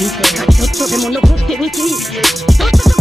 人生がちょっとでも残ってるう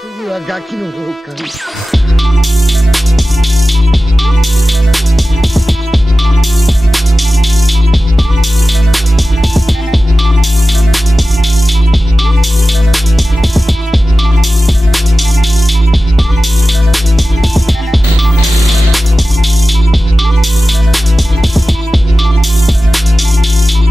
次はガキの方か。